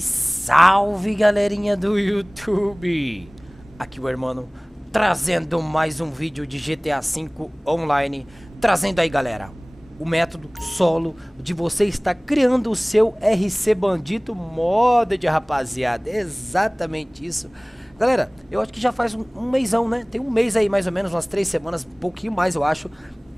Salve galerinha do YouTube! Aqui o irmão trazendo mais um vídeo de GTA V Online Trazendo aí galera, o método solo de você estar criando o seu RC Bandito Modded rapaziada Exatamente isso Galera, eu acho que já faz um, um mêsão, né? Tem um mês aí mais ou menos, umas três semanas, um pouquinho mais eu acho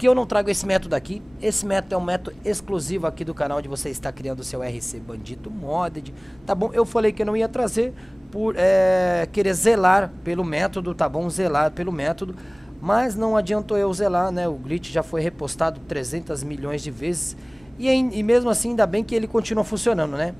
que eu não trago esse método aqui. Esse método é um método exclusivo aqui do canal onde você está criando o seu RC Bandito Modded, tá bom? Eu falei que eu não ia trazer por é, querer zelar pelo método, tá bom? Zelar pelo método, mas não adiantou eu zelar, né? O glitch já foi repostado 300 milhões de vezes e, e mesmo assim ainda bem que ele continua funcionando, né?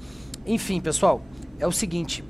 Enfim, pessoal, é o seguinte,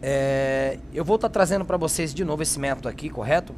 é, eu vou estar tá trazendo para vocês de novo esse método aqui, correto?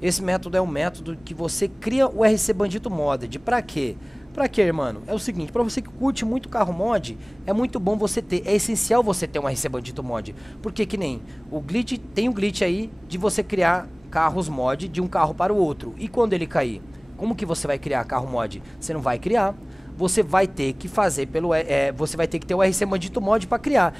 Esse método é um método que você cria o RC Bandito Modded. Pra quê? Pra quê, mano? É o seguinte, pra você que curte muito carro mod, é muito bom você ter, é essencial você ter um RC Bandito Mod. Porque que nem, o glitch, tem um glitch aí de você criar carros mod de um carro para o outro. E quando ele cair? Como que você vai criar carro mod? Você não vai criar, você vai ter que fazer pelo é, é você vai ter que ter o RC Bandito Mod para criar.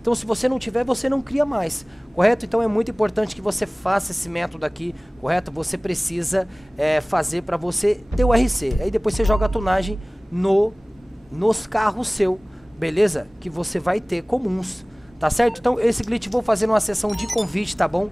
Então se você não tiver, você não cria mais, correto? Então é muito importante que você faça esse método aqui, correto? Você precisa é, fazer para você ter o RC. Aí depois você joga a tunagem no nos carros seu, beleza? Que você vai ter comuns, tá certo? Então esse glitch vou fazer numa sessão de convite, tá bom?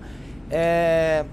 É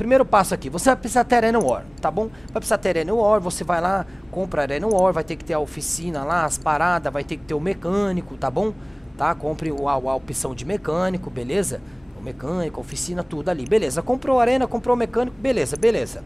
primeiro passo aqui, você vai precisar ter Arena War, tá bom? Vai precisar ter Arena War, você vai lá, compra Arena War, vai ter que ter a oficina lá, as paradas, vai ter que ter o mecânico, tá bom? Tá? Compre a, a opção de mecânico, beleza? O mecânico, oficina, tudo ali, beleza. Comprou arena, comprou mecânico, beleza, beleza.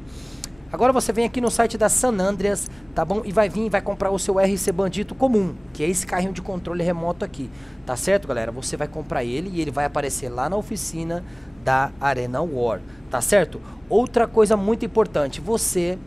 Agora você vem aqui no site da San Andreas, tá bom? E vai vir e vai comprar o seu RC Bandito comum, que é esse carrinho de controle remoto aqui. Tá certo, galera? Você vai comprar ele e ele vai aparecer lá na oficina da Arena War, tá certo? Outra coisa muito importante, você,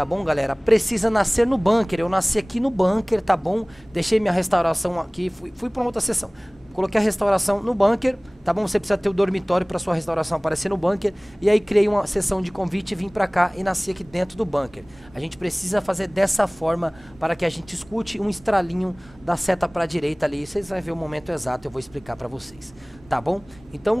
tá bom, galera? Precisa nascer no bunker. Eu nasci aqui no bunker, tá bom? Deixei minha restauração aqui, fui, fui para outra sessão. Coloquei a restauração no bunker, tá bom? Você precisa ter o dormitório para sua restauração aparecer no bunker. E aí criei uma sessão de convite vim para cá e nasci aqui dentro do bunker. A gente precisa fazer dessa forma para que a gente escute um estralinho da seta para direita ali. Vocês vão ver o momento exato, eu vou explicar para vocês, tá bom? Então,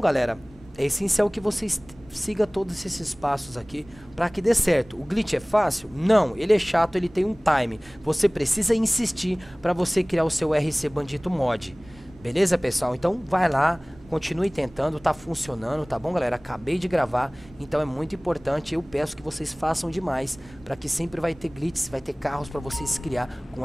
galera, é essencial que você siga todos esses passos aqui para que dê certo. O glitch é fácil? Não, ele é chato, ele tem um time. Você precisa insistir para você criar o seu RC Bandito Mod. Beleza, pessoal? Então vai lá, continue tentando, tá funcionando, tá bom, galera? Acabei de gravar, então é muito importante. Eu peço que vocês façam demais para que sempre vai ter glitches, vai ter carros para vocês criar com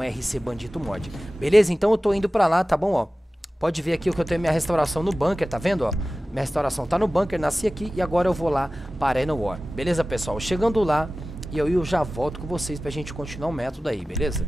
RC Bandito Mod. Beleza? Então eu tô indo para lá, tá bom, ó? Pode ver aqui que eu tenho minha restauração no bunker, tá vendo, ó? Minha restauração tá no bunker, nasci aqui e agora eu vou lá para Arena War. Beleza, pessoal? Chegando lá, e eu, eu já volto com vocês pra gente continuar o método aí, beleza?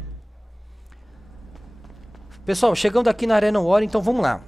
Pessoal, chegando aqui na Arena War, então vamos lá.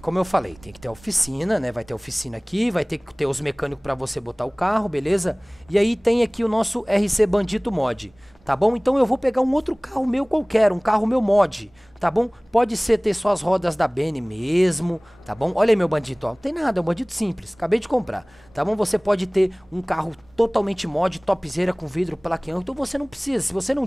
Como eu falei, tem que ter oficina, né? Vai ter oficina aqui, vai ter que ter os mecânicos para você botar o carro, beleza? E aí tem aqui o nosso RC Bandito Mod, tá bom? Então eu vou pegar um outro carro meu qualquer, um carro meu mod, tá bom? Pode ser ter só as rodas da Bene mesmo, tá bom? Olha aí meu bandido, ó. Não tem nada, é um bandido simples, acabei de comprar, tá bom? Você pode ter um carro totalmente mod, topzera com vidro plaqueão, então você não precisa, se você não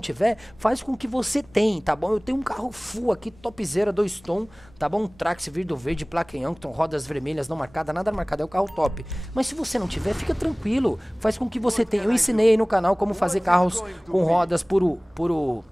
tiver, faz com o que você tem, tá bom? Eu tenho um carro full aqui, topzera, dois tom, tá bom? Um Trax vidro verde, plaqueão, com rodas vermelhas não marcadas, nada marcado, é o carro top. Mas se você não tiver, fica tranquilo, faz com que você tem. Eu ensinei aí no canal como fazer carros com rodas puro, puro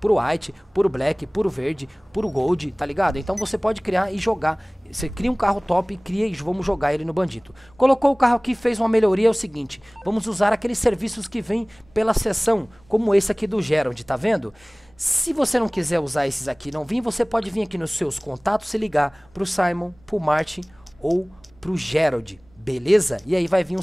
puro white, puro black, puro verde, puro gold, tá ligado? Então você pode criar e jogar. Você cria um carro top, cria e vamos jogar ele no bandido. Colocou o carro aqui, fez uma melhoria, é o seguinte, vamos usar aqueles serviços que vêm pela sessão, como esse aqui do Gerald, tá vendo? Se você não quiser usar esses aqui não vir, você pode vir aqui nos seus contatos e ligar pro Simon, pro Martin ou pro Gerald, Beleza? E aí vai vir um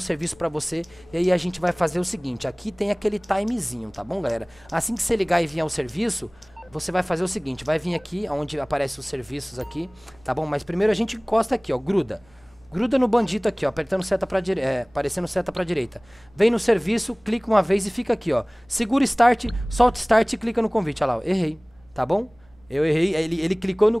serviço para você e aí a gente vai fazer o seguinte, aqui tem aquele timezinho, tá bom, galera? Assim que você ligar e vier o serviço, você vai fazer o seguinte, vai vir aqui, onde aparecem os serviços aqui, tá bom? Mas primeiro a gente encosta aqui, ó, gruda. Gruda no bandito aqui, ó, apertando seta pra direita, é, aparecendo seta pra direita. Vem no serviço, clica uma vez e fica aqui, ó. Segura start, solta start e clica no convite. Olha lá, ó, errei, tá bom? Eu errei, ele, ele clicou no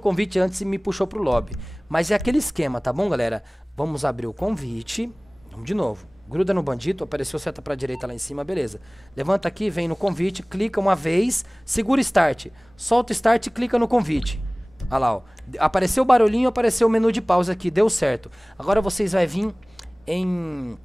convite antes e me puxou pro lobby. Mas é aquele esquema, tá bom, galera? Vamos abrir o convite. Vamos de novo. Gruda no bandito, apareceu seta pra direita lá em cima, beleza. Levanta aqui, vem no convite, clica uma vez, segura start. Solta start e clica no convite. Olha lá, ó. Apareceu o barulhinho, apareceu o menu de pausa aqui, deu certo. Agora vocês vai vir em...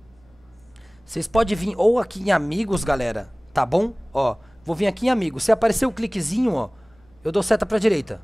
Vocês podem vir ou aqui em amigos, galera, tá bom? Ó, vou vir aqui em amigos. Se aparecer o cliquezinho, ó, eu dou seta pra direita.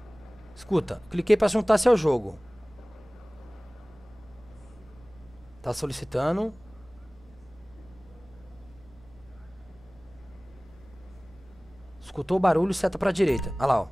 Escuta, cliquei pra juntar-se ao jogo. Tá solicitando. Escutou o barulho, seta pra direita. Olha lá, ó.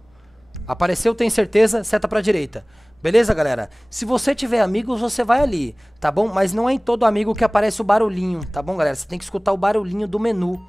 Apareceu, tem certeza, seta pra direita. Beleza, galera? Se você tiver amigos, você vai ali, tá bom? Mas não é em todo amigo que aparece o barulhinho, tá bom, galera? Você tem que escutar o barulhinho do menu,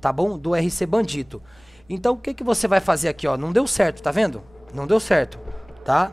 tá bom? Do RC Bandito. Então, o que, que você vai fazer aqui, ó? Não deu certo, tá vendo? Não deu certo, tá?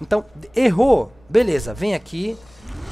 Então, errou. Beleza, vem aqui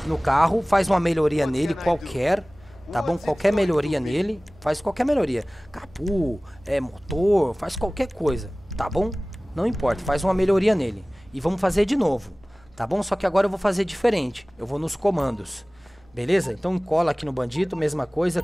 no carro, faz uma melhoria nele, qualquer, tá bom? Qualquer melhoria nele, faz qualquer melhoria. Capu, é, motor, faz qualquer coisa, tá bom? Não importa, faz uma melhoria nele. E vamos fazer de novo, tá bom? Só que agora eu vou fazer diferente. Eu vou nos comandos, beleza? Então cola aqui no bandito, mesma coisa.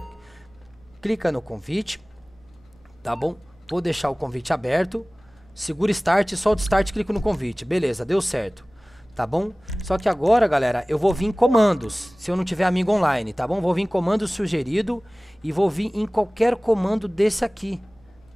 Clica no convite, tá bom? Vou deixar o convite aberto. Segura Start, solta Start, clica no convite. Beleza, deu certo. Tá bom? Só que agora, galera, eu vou vir em comandos. Se eu não tiver amigo online, tá bom? Vou vir em comando sugerido e vou vir em qualquer comando desse aqui.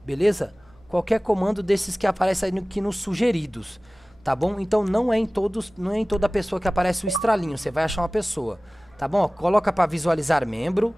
Beleza? qualquer comando desses que aparecem aqui nos sugeridos, tá bom? Então não é em todos, não é em toda pessoa que aparece o estralinho, você vai achar uma pessoa, tá bom? Coloca para visualizar membro,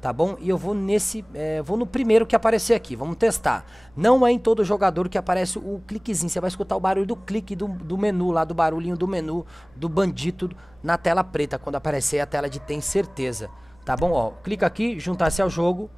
tá bom? E eu vou nesse, é, vou no primeiro que aparecer aqui, vamos testar. Não é em todo jogador que aparece o cliquezinho, você vai escutar o barulho do clique do, do menu, lá do barulhinho do menu do bandito na tela preta, quando aparecer a tela de tem certeza, tá bom? Ó, clica aqui, juntar-se ao jogo,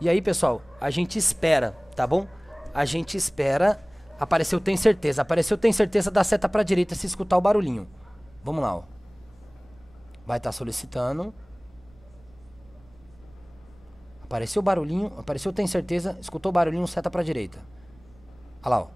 e aí pessoal, a gente espera, tá bom? a gente espera. Apareceu, tem certeza. Apareceu, tem certeza, dá seta pra direita se escutar o barulhinho. Vamos lá, ó. Vai estar tá solicitando. Apareceu o barulhinho. Apareceu, tem certeza. Escutou o barulhinho, seta pra direita. Olha lá, ó.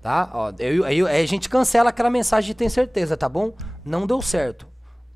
Tá? Ó, aí a gente cancela aquela mensagem de tem certeza, tá bom? Não deu certo.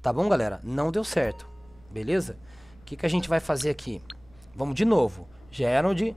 Tá bom, galera? Não deu certo. Beleza? O que, que a gente vai fazer aqui? Vamos de novo. Gerald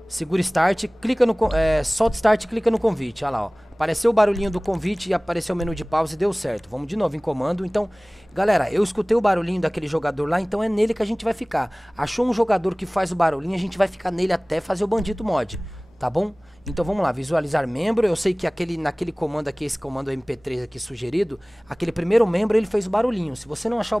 segura Start, clica no, é, solta Start clica no convite, olha lá, ó. Apareceu o barulhinho do convite e apareceu o menu de pausa e deu certo. Vamos de novo em comando. Então, galera, eu escutei o barulhinho daquele jogador lá, então é nele que a gente vai ficar. Achou um jogador que faz o barulhinho, a gente vai ficar nele até fazer o bandito mod, tá bom? Então vamos lá, visualizar membro. Eu sei que aquele, naquele comando aqui, esse comando MP3 aqui sugerido, aquele primeiro membro ele fez o barulhinho. Se você não achar o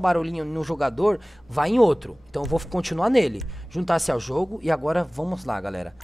barulhinho no jogador, vai em outro. Então eu vou continuar nele. Juntar-se ao jogo e agora vamos lá, galera.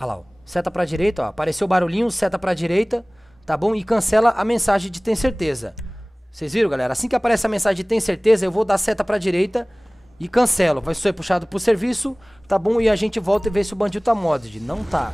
Olha lá, ó. seta pra direita, ó. Apareceu o barulhinho, seta pra direita, tá bom? E cancela a mensagem de tem certeza. Vocês viram, galera? Assim que aparece a mensagem de tem certeza, eu vou dar seta pra direita e cancelo. Vai ser puxado pro serviço, tá bom? E a gente volta e vê se o bandido tá modded. Não tá.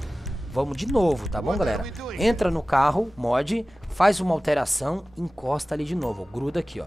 Vamos de novo, tá bom, galera? Entra no carro, mod, faz uma alteração, encosta ali de novo, gruda aqui, ó.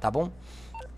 Tá bom?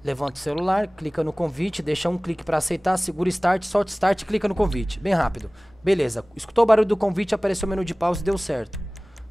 Levanta o celular, clica no convite, deixa um clique para aceitar, segura start, solta start, clica no convite. Bem rápido. Beleza. Escutou o barulho do convite, apareceu o menu de pausa e deu certo.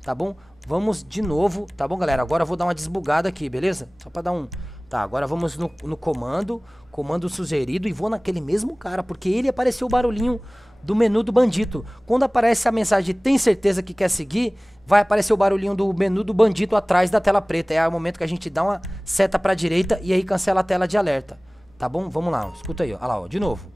Tá bom? Vamos de novo, tá bom, galera? Agora eu vou dar uma desbugada aqui, beleza? Só para dar um... Tá, agora vamos no, no comando, comando sugerido e vou naquele mesmo cara, porque ele apareceu o barulhinho do menu do bandito. Quando aparece a mensagem tem certeza que quer seguir, vai aparecer o barulhinho do menu do bandito atrás da tela preta. É o momento que a gente dá uma seta pra direita e aí cancela a tela de alerta. Tá bom? Vamos lá, escuta aí. Olha lá, ó, de novo.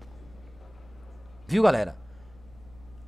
Viu, galera?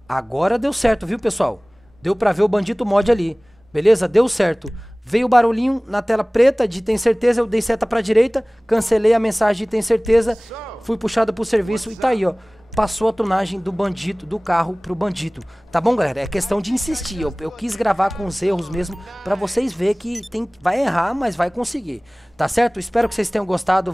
Agora deu certo, viu, pessoal? Deu pra ver o bandito mod ali. Beleza? Deu certo. Veio o barulhinho na tela preta de tem certeza, eu dei seta pra direita, cancelei a mensagem de tem certeza, fui puxado pro serviço e tá aí, ó passou a tunagem do bandido, do carro pro bandido. Tá bom, galera? É questão de insistir. Eu, eu quis gravar com os erros mesmo para vocês ver que tem, vai errar, mas vai conseguir. Tá certo? Espero que vocês tenham gostado.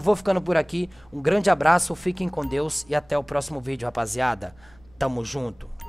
Vou ficando por aqui. Um grande abraço, fiquem com Deus e até o próximo vídeo, rapaziada. Tamo junto.